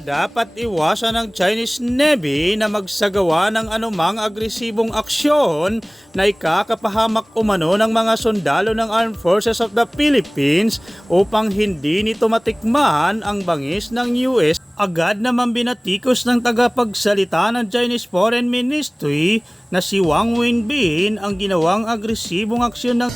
Dapat iwasan ng Chinese Navy na magsagawa ng anumang agresibong aksyon na ikakapahamak umano ng mga sundalo ng Armed Forces of the Philippines upang hindi nito matikman ang bangis ng US. Agad naman binatikos ng tagapagsalita ng Chinese Foreign Ministry na si Wang Wenbin ang ginawang agresibong aksyon ng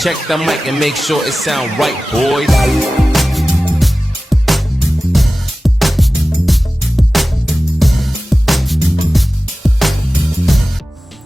Check the mic and make sure it sound right, boys.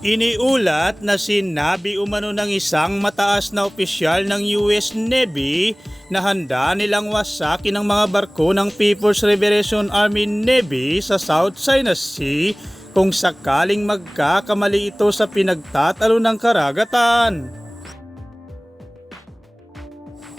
Iniulat na sinabi umano ng isang mataas na opisyal ng US Navy na handa nilang wasakin ang mga barko ng People's Liberation Army Navy sa South China Sea kung sakaling magkakamali ito sa pinagtatalo ng karagatan.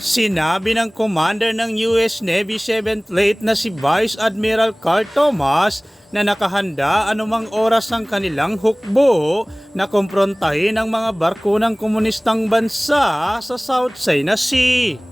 Sinabi ng commander ng US Navy 7th Fleet na si Vice Admiral Carl Thomas na nakahanda anumang oras ang kanilang hukbo na kumprontahin ang mga barko ng komunistang bansa sa South China Sea.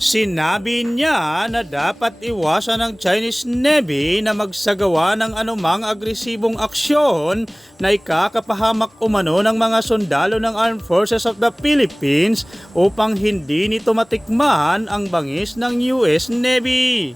Sinabi niya na dapat iwasan ng Chinese Navy na magsagawa ng anumang agresibong aksyon na ikakapahamak umano ng mga sundalo ng Armed Forces of the Philippines upang hindi nito matikman ang bangis ng US Navy.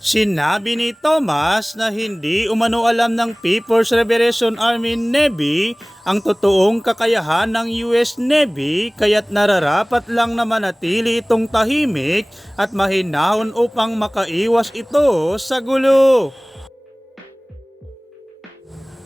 Sinabi ni Thomas na hindi umano alam ng People's Liberation Army Navy ang totoong kakayahan ng US Navy kaya't nararapat lang na manatili itong tahimik at mahinahon upang makaiwas ito sa gulo.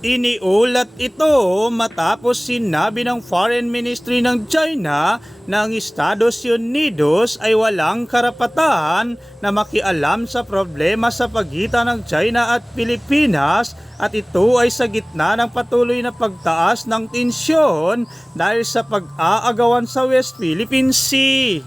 Iniulat ito matapos sinabi ng Foreign Ministry ng China na ang Estados Unidos ay walang karapatan na makialam sa problema sa pagitan ng China at Pilipinas at ito ay sa gitna ng patuloy na pagtaas ng tensyon dahil sa pag-aagawan sa West Philippine Sea.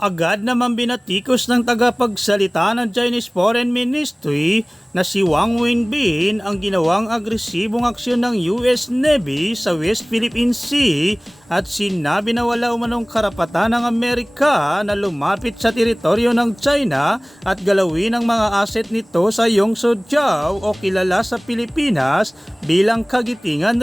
Agad naman binatikos ng tagapagsalita ng Chinese Foreign Ministry na si Wang Wenbin ang ginawang agresibong aksyon ng US Navy sa West Philippine Sea at sinabi na wala umanong karapatan ng Amerika na lumapit sa teritoryo ng China at galawin ang mga asset nito sa Yongso-Jiao o kilala sa Pilipinas bilang Kagitingan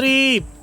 Reef.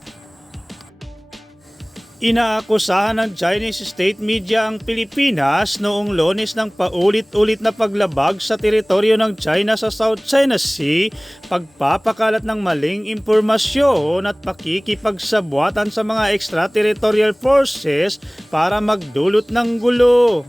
Inaakusahan ng Chinese state media ang Pilipinas noong lones ng paulit-ulit na paglabag sa teritoryo ng China sa South China Sea, pagpapakalat ng maling impormasyon at pakikipagsabuatan sa mga extraterritorial forces para magdulot ng gulo.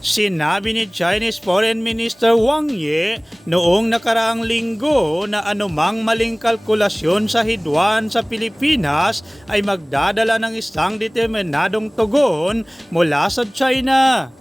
Sinabi ni Chinese Foreign Minister Wang Yi noong nakaraang linggo na anumang maling kalkulasyon sa hidwan sa Pilipinas ay magdadala ng isang determinadong tugon mula sa China.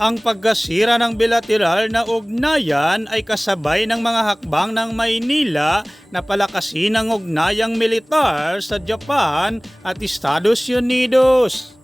Ang pagkasira ng bilateral na ugnayan ay kasabay ng mga hakbang ng Maynila na palakasin ang ugnayang militar sa Japan at Estados Unidos.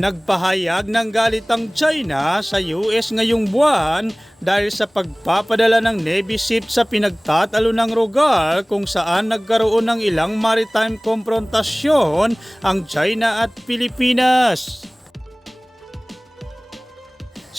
Nagpahayag ng galit ang China sa US ngayong buwan dahil sa pagpapadala ng Navy ship sa pinagtatalo ng lugar kung saan nagkaroon ng ilang maritime konfrontasyon ang China at Pilipinas.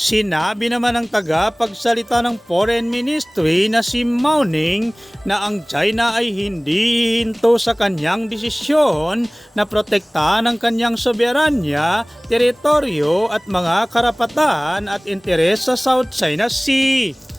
Sinabi naman ng tagapagsalita ng Foreign Ministry na si Mao Ning na ang China ay hindi hihinto sa kanyang desisyon na protektahan ang kanyang soberanya, teritoryo at mga karapatan at interes sa South China Sea.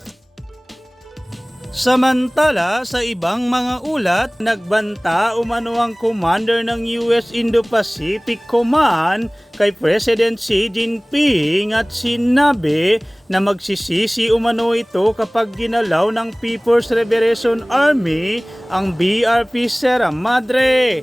Samantala, sa ibang mga ulat, nagbanta umano ang commander ng US Indo-Pacific Command kay President Xi Jinping at sinabi na magsisisi umano ito kapag ginalaw ng People's Liberation Army ang BRP Sierra Madre.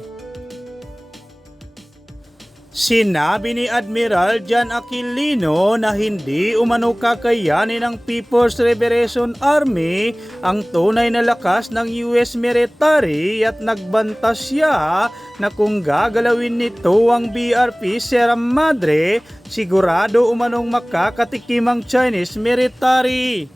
Sinabi ni Admiral John Aquilino na hindi umano kakayanin ng People's Liberation Army ang tunay na lakas ng US military at nagbanta siya na kung gagalawin nito ang BRP Sierra Madre, sigurado umanong makakatikim ang Chinese military.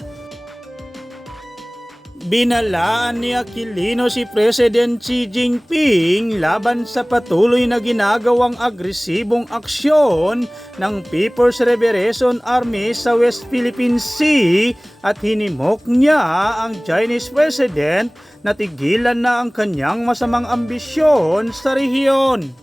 Binalaan ni Aquilino si President Xi Jinping laban sa patuloy na ginagawang agresibong aksyon ng People's Liberation Army sa West Philippine Sea at hinimok niya ang Chinese President na tigilan na ang kanyang masamang ambisyon sa rehiyon.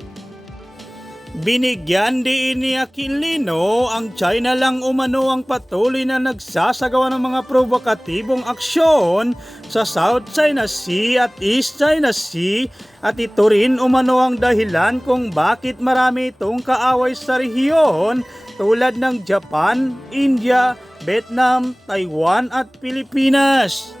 Binigyan din ni Aquilino ang China lang umano ang patuloy na nagsasagawa ng mga provokatibong aksyon sa South China Sea at East China Sea at ito rin umano ang dahilan kung bakit marami itong kaaway sa rehiyon tulad ng Japan, India, Vietnam, Taiwan at Pilipinas.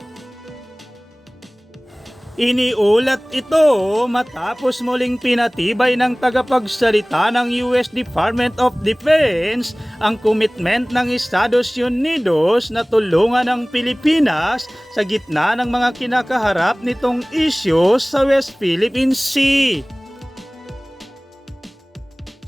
Iniulat ito matapos muling pinatibay ng tagapagsalita ng US Department of Defense ang komitment ng Estados Unidos na tulungan ang Pilipinas sa gitna ng mga kinakaharap nitong issues sa West Philippine Sea.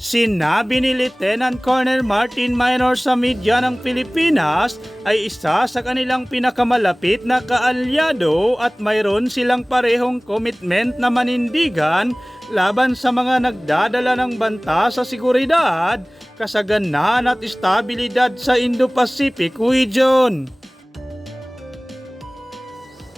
Sinabi ni Lieutenant Colonel Martin Minor sa media ng Pilipinas ay isa sa kanilang pinakamalapit na kaalyado at mayroon silang parehong commitment na manindigan laban sa mga nagdadala ng banta sa seguridad, kasaganahan at estabilidad sa Indo-Pacific region.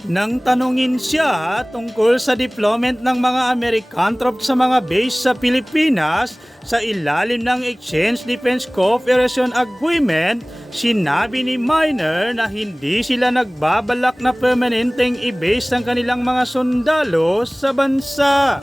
Nang tanungin siya tungkol sa deployment ng mga American troops sa mga base sa Pilipinas sa ilalim ng Exchange Defense Cooperation Agreement, sinabi ni Miner na hindi sila nagbabalak na permanenteng i-base ang kanilang mga sundalo sa bansa.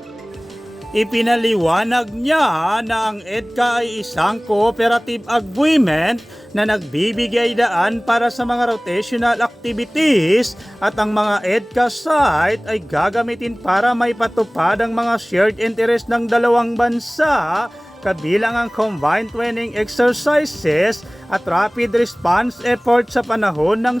Ipinaliwanag niya na ang EDCA ay isang cooperative agreement na nagbibigay daan para sa mga rotational activities at ang mga EDCA site ay gagamitin para may patupad ang mga shared interest ng dalawang bansa kabilang ang combined training exercises at rapid response effort sa panahon ng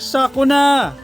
sakuna.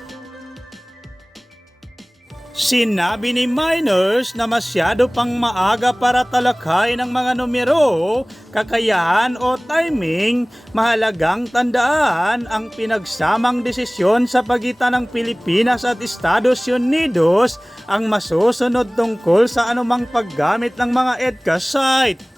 Sinabi ni Miners na masyado pang maaga para talakay ng mga numero, kakayahan o timing, mahalagang tandaan ang pinagsamang desisyon sa pagitan ng Pilipinas at Estados Unidos ang masusunod tungkol sa anumang paggamit ng mga EDCA site.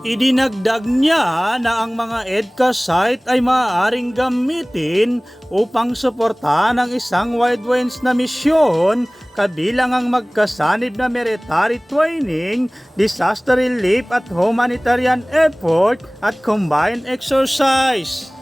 Idinagdag niya na ang mga EDCA site ay maaaring gamitin upang suportahan ang isang wide range na misyon kabilang ang magkasanib na military training, disaster relief at humanitarian effort at combined exercise.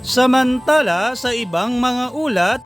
Samantala sa ibang mga ulat,